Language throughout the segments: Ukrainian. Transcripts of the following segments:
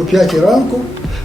О 5 ранку,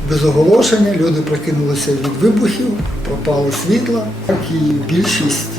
без оголошення, люди прокинулися від вибухів, пропало світло, так і більшість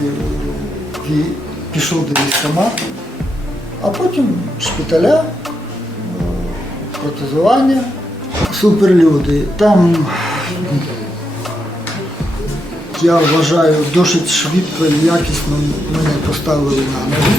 е, пішов до військомату, а потім шпиталя, е, протезування, суперлюди. Там я вважаю, досить швидко і якісно мене поставили на ноги.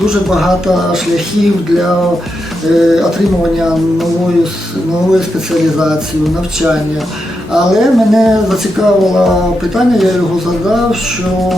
Дуже багато шляхів для е, отримування нової, нової спеціалізації, навчання. Але мене зацікавило питання, я його задав, що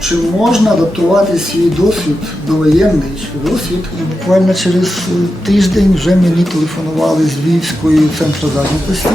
чи можна адаптувати свій досвід довоєнний досвід. Буквально через тиждень вже мені телефонували з Львівської центру зайнятості.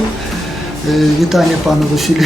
Е, Вітання пану Василю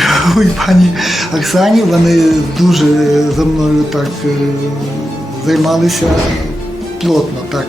і пані Оксані. Вони дуже за мною так е, займалися плотно. Так.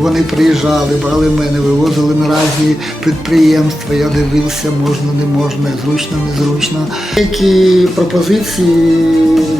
Вони приїжджали, брали мене, вивозили на різні підприємства. Я дивився, можна, не можна, зручно, незручно. Деякі пропозиції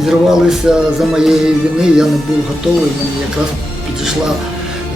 зірвалися за моєї вини, я не був готовий, мені якраз підійшла.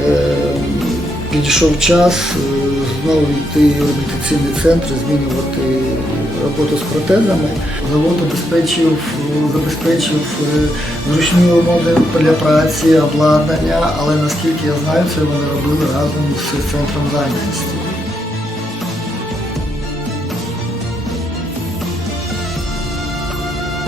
е, Підійшов час е, знову йти в реабілітаційний центр, змінювати роботу з протезами. Завод забезпечив, забезпечив е, зручні умови для праці, обладнання, але наскільки я знаю, це вони робили разом з центром зайнятості.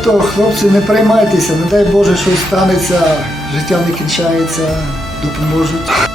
То, хлопці, не переймайтеся, не дай Боже, щось станеться, життя не кінчається, допоможуть.